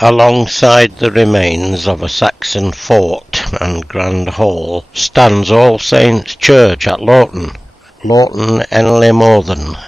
Alongside the remains of a Saxon fort and grand hall stands All Saints' Church at Laughton, Lawton Enley Morthen.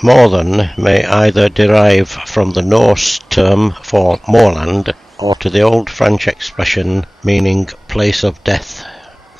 Morthen may either derive from the Norse term for moorland or to the Old French expression meaning place of death.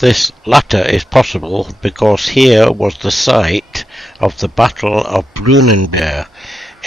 This latter is possible because here was the site of the Battle of Brunanburh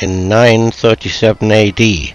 in 937 AD,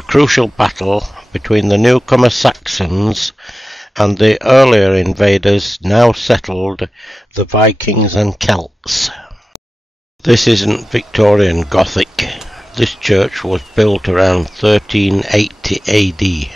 a crucial battle between the newcomer Saxons and the earlier invaders now settled the Vikings and Celts. This isn't Victorian Gothic. This church was built around 1380 AD.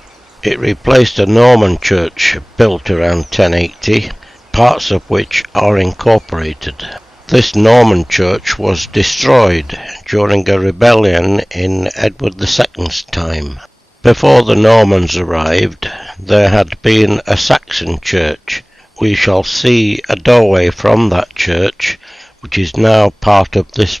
It replaced a Norman church built around 1080, parts of which are incorporated. This Norman church was destroyed during a rebellion in Edward II's time. Before the Normans arrived, there had been a Saxon church. We shall see a doorway from that church, which is now part of this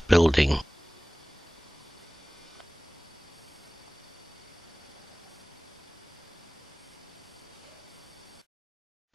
building.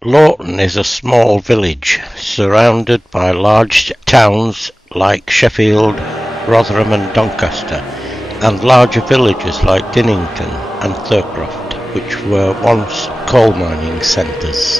Laughton is a small village surrounded by large towns like Sheffield, Rotherham and Doncaster, and larger villages like Dinnington and Thurcroft, which were once coal mining centres.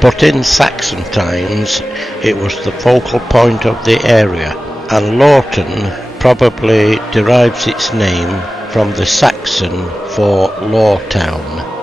But in Saxon times it was the focal point of the area, and Laughton probably derives its name from the Saxon for Law Town.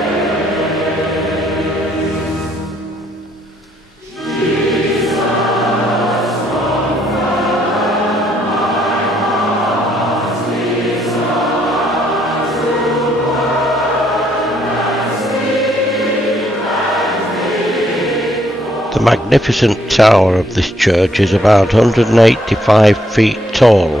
The magnificent tower of this church is about 185 feet tall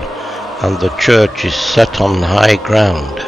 and the church is set on high ground.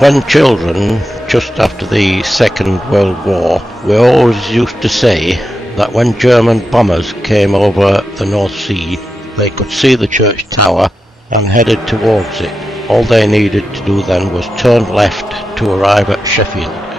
When children, just after the Second World War, we always used to say that when German bombers came over the North Sea, they could see the church tower and headed towards it. All they needed to do then was turn left to arrive at Sheffield.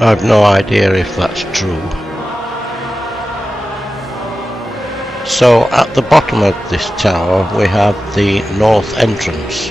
I've no idea if that's true. So at the bottom of this tower we have the north entrance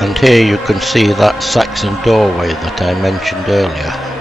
and here you can see that Saxon doorway that I mentioned earlier.